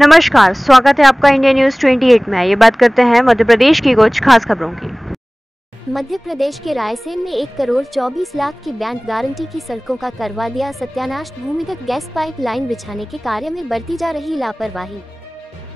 नमस्कार, स्वागत है आपका इंडिया न्यूज़ 28 में। ये बात करते हैं मध्य प्रदेश की कुछ खास खबरों की। मध्य प्रदेश के रायसेन में एक करोड़ चौबीस लाख की बैंक गारंटी की सड़कों का करवा दिया। सत्यानाश भूमिगत गैस पाइप लाइन बिछाने के कार्य में बरती जा रही लापरवाही।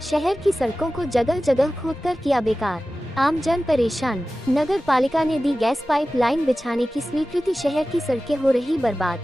शहर की सड़कों को जगह जगह खोदकर किया बेकार। आम जन परेशान। नगर पालिका ने दी गैस पाइप लाइन बिछाने की स्वीकृति। शहर की सड़कें हो रही बर्बाद।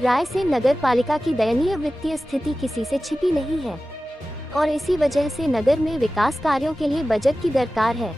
रायसेन नगर पालिका की दयनीय वित्तीय स्थिति किसी से छिपी नहीं है। और इसी वजह से नगर में विकास कार्यों के लिए बजट की दरकार है।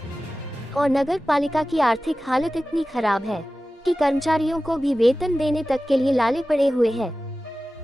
और नगर पालिका की आर्थिक हालत इतनी खराब है कि कर्मचारियों को भी वेतन देने तक के लिए लाले पड़े हुए हैं।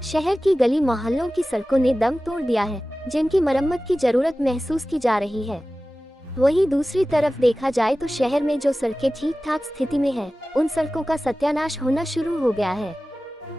शहर की गली मोहल्लों की सड़कों ने दम तोड़ दिया है जिनकी मरम्मत की ज़रूरत महसूस की जा रही है। वहीं दूसरी तरफ़ देखा जाए तो शहर में जो सड़कें ठीक ठाक स्थिति में हैं, उन सड़कों का सत्यानाश होना शुरू हो गया है।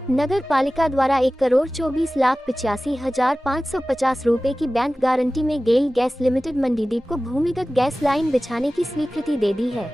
नगर पालिका द्वारा एक करोड़ चौबीस लाख पिचासी हज़ार पाँच सौ पचास रूपए की बैंक गारंटी में गेल गैस लिमिटेड मंडीदीप को भूमिगत गैस लाइन बिछाने की स्वीकृति दे दी है,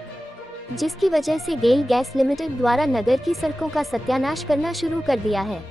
जिसकी वजह से गेल गैस लिमिटेड द्वारा नगर की सड़कों का सत्यानाश करना शुरू कर दिया है।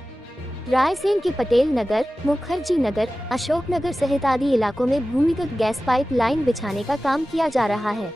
रायसेन के पटेल नगर, मुखर्जी नगर अशोक नगर सहित आदि इलाकों में भूमिगत गैस पाइप लाइन बिछाने का काम किया जा रहा है।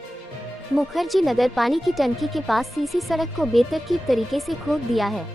मुखर्जी नगर पानी की टंकी के पास सीसी सड़क को बेतरकीब तरीके से खोद दिया है।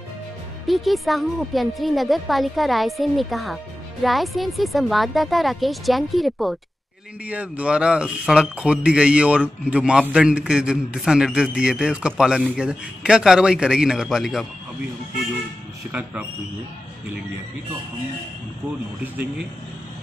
पी के साहू उपयंत्री नगर पालिका रायसेन ने कहा रायसेन से संवाददाता राकेश जैन की रिपोर्ट। एल इंडिया द्वारा सड़क खोद दी गई है और जो मापदंड के जो दिशा निर्देश दिए थे उसका पालन नहीं किया जाए क्या कार्रवाई करेगी नगर पालिका अभी हमको जो शिकायत प्राप्त हुई है एल इंडिया की तो हम उनको नोटिस देंगे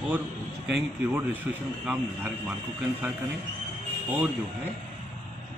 और कहेंगे कि रोड रजिस्ट्रेशन का काम निर्धारित मानकों के अनुसार करें और जो है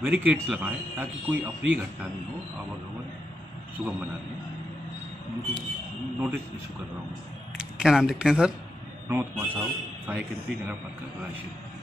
बैरिकेड्स लगाएँ ताकि कोई अप्रिय घटना नहीं हो आवागमन सुगम बना दें उनको नोटिस इशू कर रहा हूँ। क्या नाम लिखते हैं सर? प्रमोद कुमार साहू सहायक मंत्री नगर पालिका रायपुर